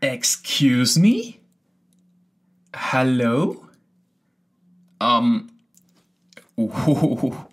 Excuse me? Hello? Um.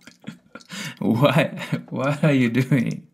What? What are you doing?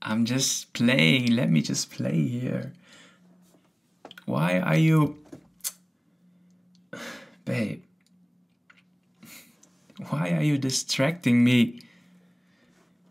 I'm just playing. Let me just play here. Why are you. Babe. Why are you distracting me?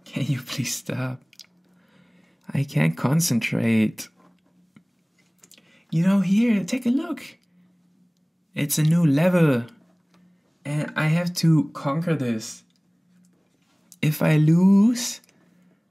Can you please stop? I can't concentrate. You know, here, take a look. It's a new level. And I have to conquer this. If I lose,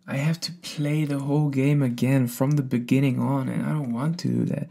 I have to play the whole game again from the beginning on, and I don't want to do that.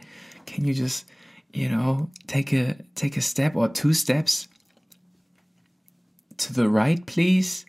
Can you just, you know, take a take a step or two steps to the right, please?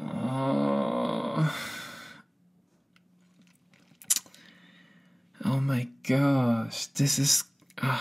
Oh, oh my gosh, this is uh,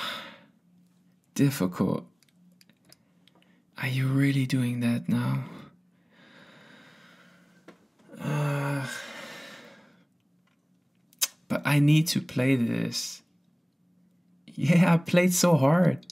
difficult. Are you really doing that now? Uh, but I need to play this. Yeah, I played so hard.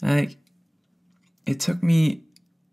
Like, it took me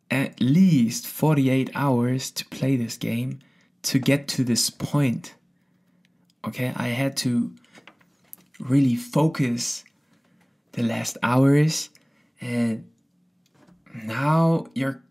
at least 48 hours to play this game to get to this point. Okay, I had to really focus the last hours and now you're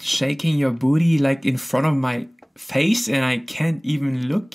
shaking your booty like in front of my face and I can't even look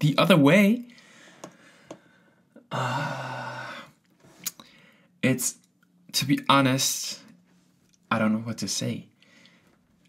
the other way. Uh, it's, to be honest, I don't know what to say.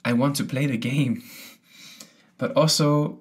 I want to play the game, but also,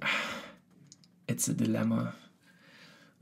it's a dilemma.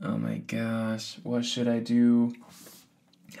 Oh my gosh, what should I do?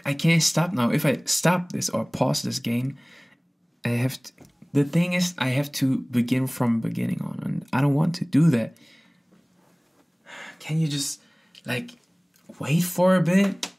I can't stop now. If I stop this or pause this game, I have to, the thing is I have to begin from beginning on and I don't want to do that. Can you just like wait for a bit?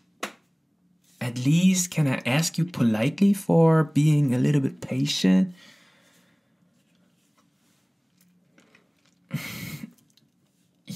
At least can I ask you politely for being a little bit patient?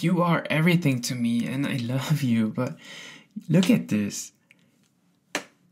you are everything to me and I love you, but look at this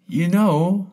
you know,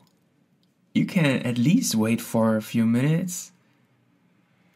you can at least wait for a few minutes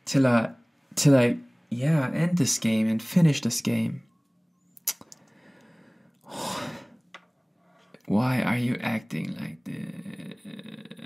till I, till I, yeah, end this game and finish this game. Why are you acting like this?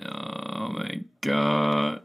Oh my god.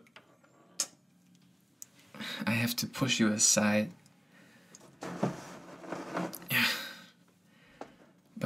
I have to push you aside.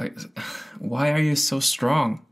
But why are you so strong?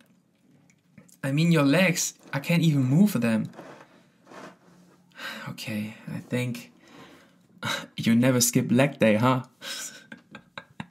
I mean, your legs, I can't even move them. Okay, I think you never skip leg day, huh?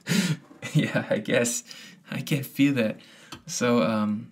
yeah, I guess I can feel that. So, um,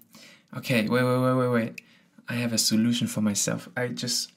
okay, wait, wait, wait, wait, wait. I have a solution for myself. I just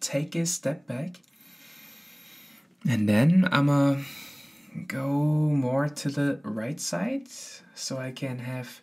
take a step back, and then I'ma go more to the right side so I can have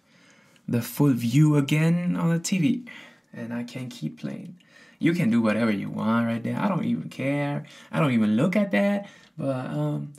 the full view again on the TV and I can keep playing. You can do whatever you want right there. I don't even care. I don't even look at that. But um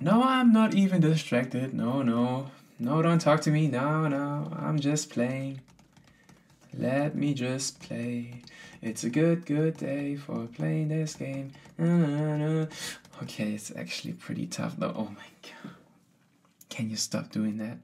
no, I'm not even distracted. No, no. No, don't talk to me. No, no. I'm just playing. Let me just play. It's a good, good day for playing this game. Okay, it's actually pretty tough though. Oh my god. Can you stop doing that?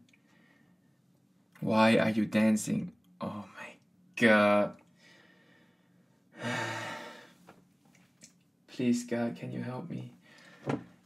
Why are you dancing? Oh my god. Please, God, can you help me?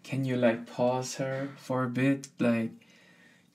Can you like pause her for a bit? Like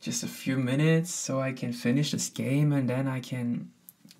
just a few minutes so I can finish this game and then I can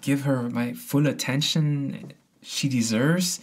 give her my full attention she deserves.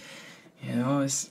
You know, it's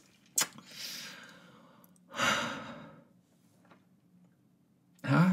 huh?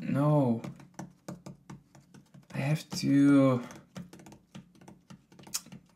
No. I have to.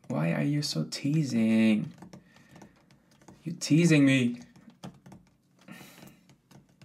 Why are you so teasing? You teasing me.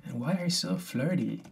And why are you so flirty?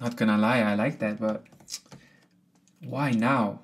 Not gonna lie, I like that, but why now?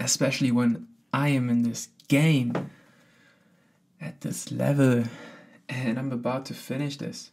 especially when I am in this game at this level and I'm about to finish this.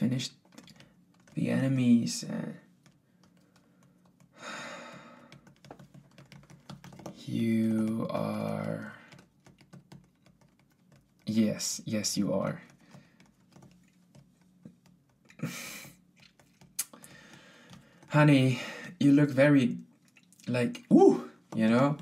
Finish the enemies you are yes yes you are. Honey you look very like ooh you know?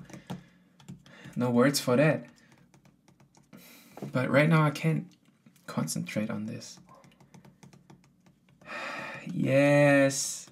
No words for that. But right now i can't concentrate on this yes.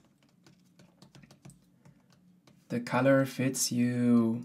The color fits you.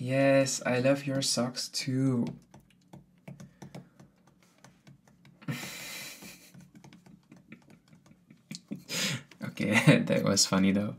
Yes i love your socks too. Okay that was funny though.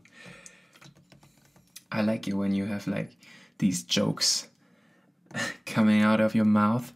I like it when you have like these jokes coming out of your mouth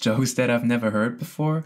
jokes that i've never heard before.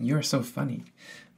You're so funny.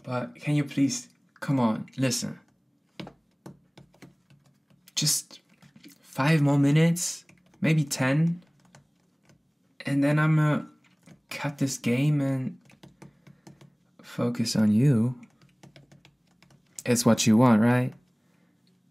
But can you please come on listen. Just five more minutes maybe 10 and then i'm gonna cut this game and focus on you. It's what you want, right?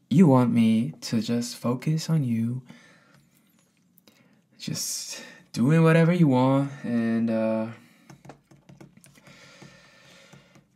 You want me to just focus on you, just doing whatever you want, and, uh,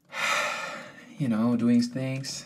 you know, doing things.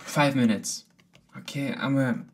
Five minutes. Okay, I'm gonna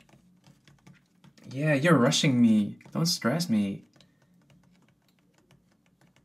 yeah, you're rushing me. Don't stress me.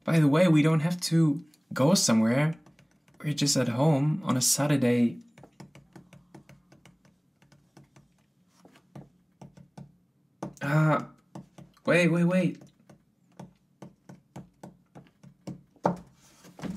By the way, we don't have to go somewhere. We're just at home on a Saturday. Ah, wait, wait, wait.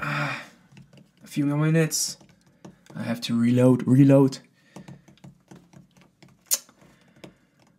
Ah, a few more minutes. I have to reload, reload.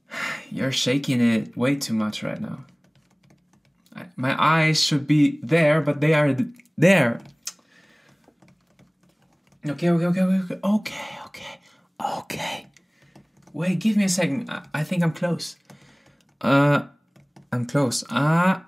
You're shaking it way too much right now. My eyes should be there, but they are there. Okay, okay, okay, okay, okay, okay, okay. Wait, give me a second. I, I think I'm close. Uh, I'm close. Ah,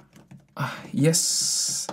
uh, uh, yes.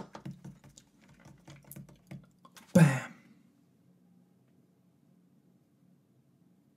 Bam.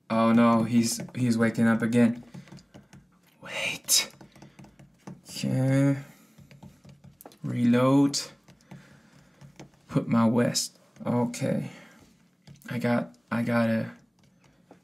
Oh no, he's he's waking up again. Wait. Okay. Reload. Put my west. Okay. I got I got a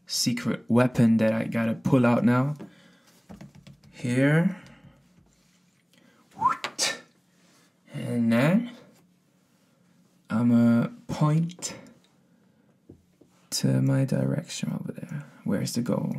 secret weapon that I gotta pull out now. Here. And then I'm gonna point to my direction over there. Where's the goal?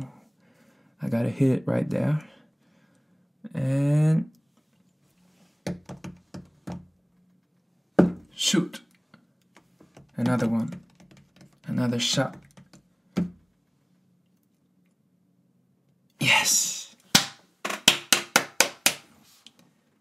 I gotta hit it right there and shoot another one another shot. Yes.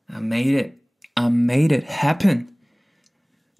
I made it. I made it happen.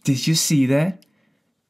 Did you see that?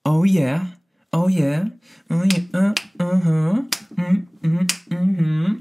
Oh yeah. Oh yeah. Oh yeah. Uh, uh-huh. Mm, mm, mm-hmm.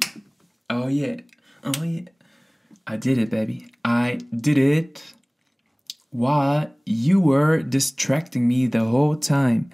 Oh yeah. Oh yeah. I did it, baby. I did it. While you were distracting me the whole time.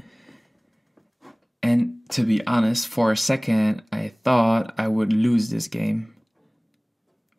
And to be honest, for a second, I thought I would lose this game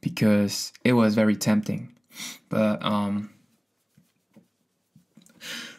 because it was very tempting. But um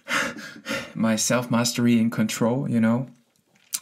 my self-mastery and control, you know,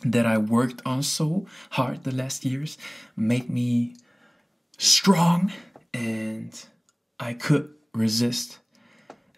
that I worked on so hard the last years made me strong and I could resist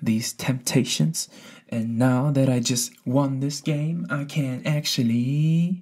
these temptations. And now that I just won this game, I can actually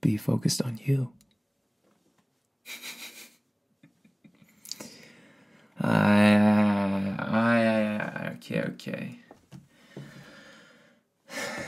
be focused on you. I, I, I, okay, okay.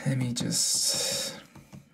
Let me just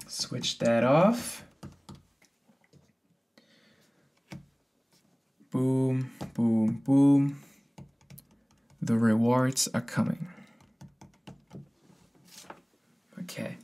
switch that off. Rewards are coming. Okay.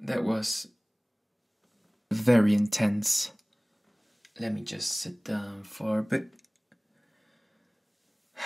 that was very intense. Let me just sit down for a bit.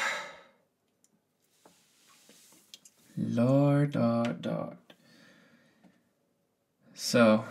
Lord, Lord, Lord. So,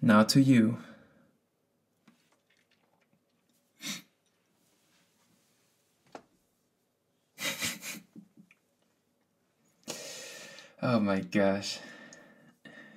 now to you. Oh my gosh.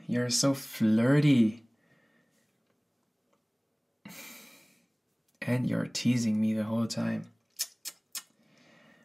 You're so flirty. And you're teasing me the whole time.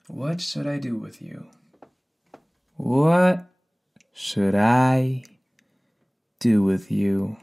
What should I do with you? What should I do with you?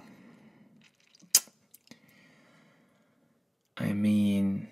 I mean,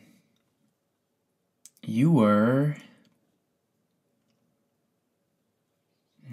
you were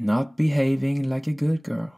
not behaving like a good girl.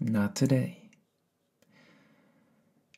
Not today.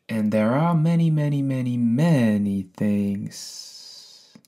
And there are many, many, many, many things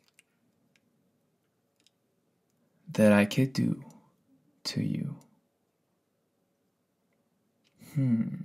that I could do to you. Hmm.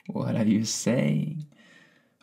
what are you saying?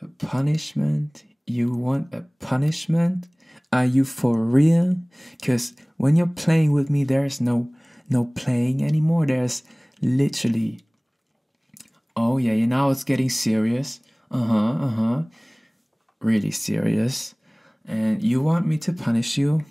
A punishment? You want a punishment? Are you for real? Because when you're playing with me, there's no no playing anymore. There's literally. Oh yeah, you now it's getting serious. Uh huh. Uh huh. Really serious. And you want me to punish you?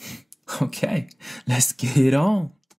okay, let's get it on.